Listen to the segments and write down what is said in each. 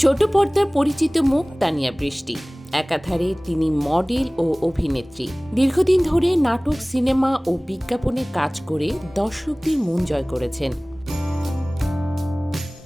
ছোট পর্দার পরিচিত মুখ তানিয়া বৃষ্টি। একাধারে তিনি মডেল ও অভিনেত্রী। দীর্ঘদিন ধরে নাটক, সিনেমা ও বিজ্ঞাপনে কাজ করে দর্শকদের মন জয় করেছেন।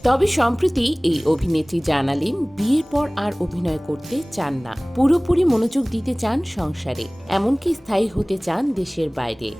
তবে সম্প্রতি এই অভিনেত্রী জানালেন, বিয়ের পর আর অভিনয় করতে চান না। পুরোপুরি মনোযোগ দিতে চান সংসারে। এমনকি স্থায়ী হতে চান দেশের বাইরে।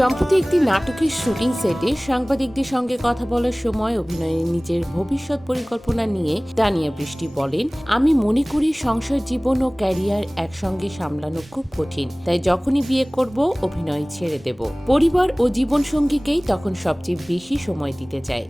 সম্প্রতি একটি নাটকের শুটিং সেটে সাংবাদিকদের সঙ্গে কথা বলার সময় অভিনয়ে নিজের ভবিষ্যৎ পরিকল্পনা নিয়ে দানিয়া বৃষ্টি বলেন, আমি মনে করি সংসার জীবন ও ক্যারিয়ার একসঙ্গে সামলানো খুব কঠিন, তাই যখনই বিয়ে করব, অভিনয় ছেড়ে দেব। পরিবার ও জীবনসঙ্গীকেই তখন সবচেয়ে বেশি সময় দিতে চাই।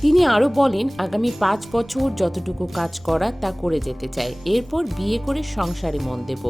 তিনি আরও বলেন, আগামী পাঁচ বছর যতটুকু কাজ করার তা করে যেতে চাই, এরপর বিয়ে করে সংসারে মন দেব।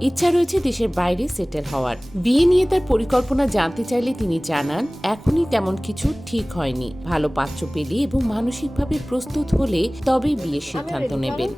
ইচ্ছা রয়েছে দেশের বাইরে সেটেল হওয়ার। বিয়ে নিয়ে তার পরিকল্পনা জানতে চাইলে তিনি জানান এখনই তেমন কিছু ঠিক হয়নি। ভালো পাত্র পেলে এবং মানসিকভাবে প্রস্তুত হলে তবেই বিয়ের সিদ্ধান্ত নেবেন।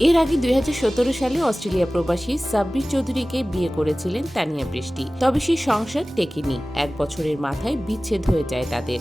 এর আগে দুই হাজার সতেরো সালে অস্ট্রেলিয়া প্রবাসী সাব্বির চৌধুরীকে বিয়ে করেছিলেন তানিয়া বৃষ্টি। তবে সেই সংসার টেকেনি। এক বছরের মাথায় বিচ্ছেদ হয়ে যায় তাদের।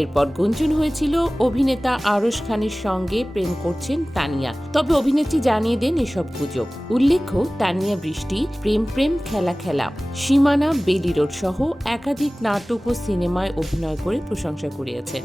এরপর গুঞ্জন হয়েছিল অভিনেতা আরশ খানের সঙ্গে প্রেম করছেন তানিয়া। তবে অভিনেত্রী জানিয়ে দেন এসব গুজব। উল্লেখ্য তানিয়া বৃষ্টি প্রেম প্রেম খেলা খেলা। সীমানা বেলি রোড সহ একাধিক নাটক ও সিনেমায় অভিনয় করে প্রশংসা করিয়াছেন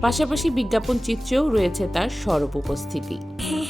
পাশাপাশি বিজ্ঞাপন চিত্রেও রয়েছে তার সরব উপস্থিতি। হ্যাঁ,